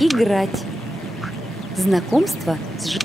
Играть. Знакомство с жи...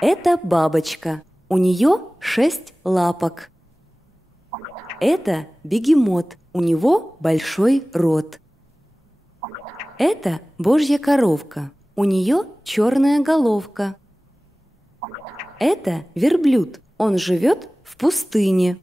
Это бабочка. У нее шесть лапок. Это бегемот. У него большой рот. Это божья коровка. У нее черная головка. Это верблюд. Он живет в пустыне.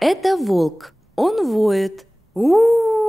Это волк. Он воет. у у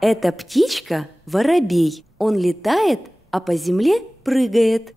Это птичка – воробей. Он летает, а по земле прыгает.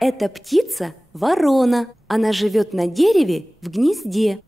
Это птица – ворона. Она живет на дереве в гнезде.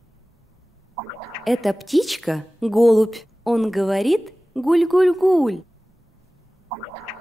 Это птичка – голубь. Он говорит «гуль-гуль-гуль».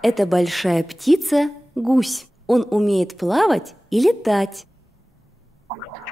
Это большая птица – гусь. Он умеет плавать и летать.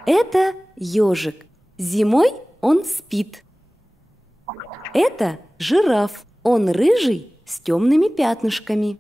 Это ежик. Зимой он спит. Это жираф. Он рыжий с темными пятнышками.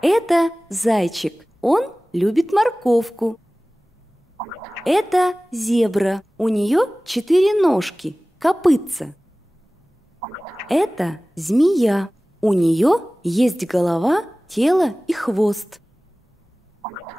Это зайчик. Он любит морковку. Это зебра. У нее четыре ножки, копытца. Это змея. У нее есть голова, тело и хвост.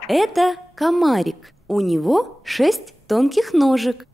Это комарик. У него шесть тонких ножек.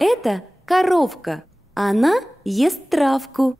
Это коровка. Она ест травку.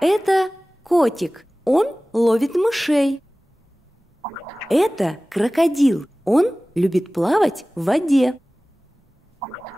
Это котик. Он ловит мышей. Это крокодил. Он любит плавать в воде.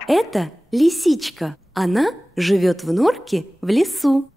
Это лисичка. Она живет в норке в лесу.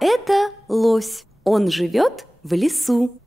Это лось. Он живет в лесу.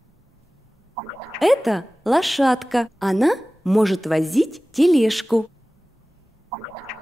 Это лошадка. Она может возить тележку.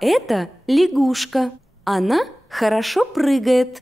Это лягушка. Она хорошо прыгает.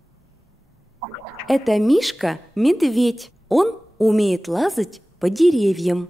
Это Мишка – медведь. Он умеет лазать по деревьям.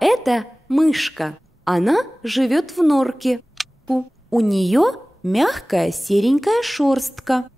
Это мышка. Она живет в норке. У нее мягкая серенькая шерстка.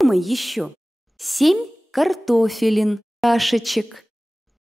Мы еще семь картофелин, чашечек,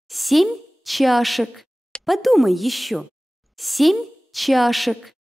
семь чашек. Подумай еще. Семь чашек,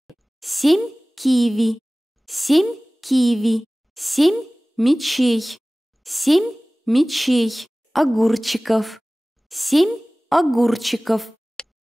семь киви, семь киви, семь мечей, семь мечей, огурчиков, семь огурчиков.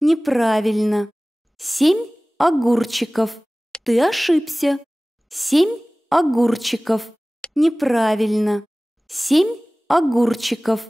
Неправильно. Семь огурчиков. Ты ошибся. Семь огурчиков. Неправильно. Семь огурчиков.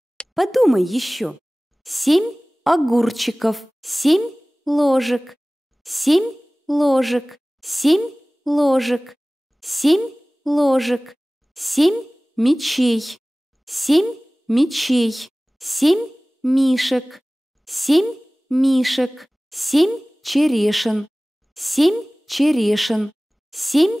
Подумай еще. Семь огурчиков. Семь ложек. Семь ложек. Семь ложек. Семь ложек. Семь мечей. Семь мечей. Семь мишек. Семь мишек. Семь черешин. Семь черешин. Семь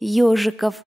ежиков.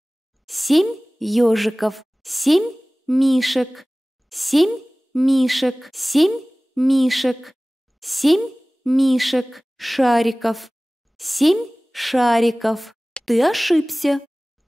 Семь ежиков. Семь мишек. Семь мишек. Семь мишек. Семь мишек. Шариков. Семь шариков. Ты ошибся.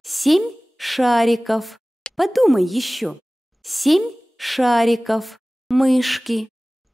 Семь шариков. Подумай еще. Семь шариков. Мышки.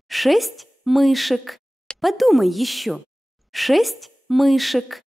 Шесть мышек. Подумай еще. Шесть мышек.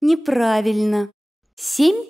Неправильно. Семь.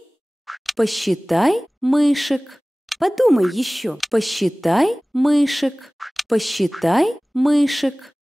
Посчитай мышек. Подумай еще. Посчитай мышек. Посчитай мышек.